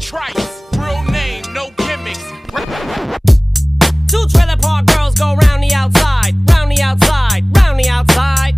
Trice, real name, no gimmicks. Two trailer park girls go round the outside, round the outside, round the outside.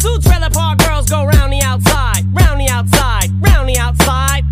Two trailer park girls go round the outside, round the outside, round the outside.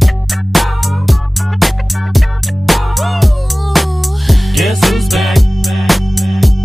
Guess who's back?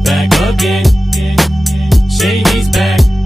Back again. Shady's back.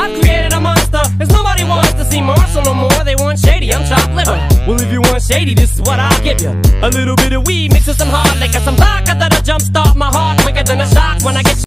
I've created a monster, cause nobody wants to see Marshall no more. They want shady, I'm chopped liver. Well, if you want shady, this is what I'll give you. A little bit of weed mixed with some hard liquor, some vodka that'll jumpstart my heart quicker than a shock when I get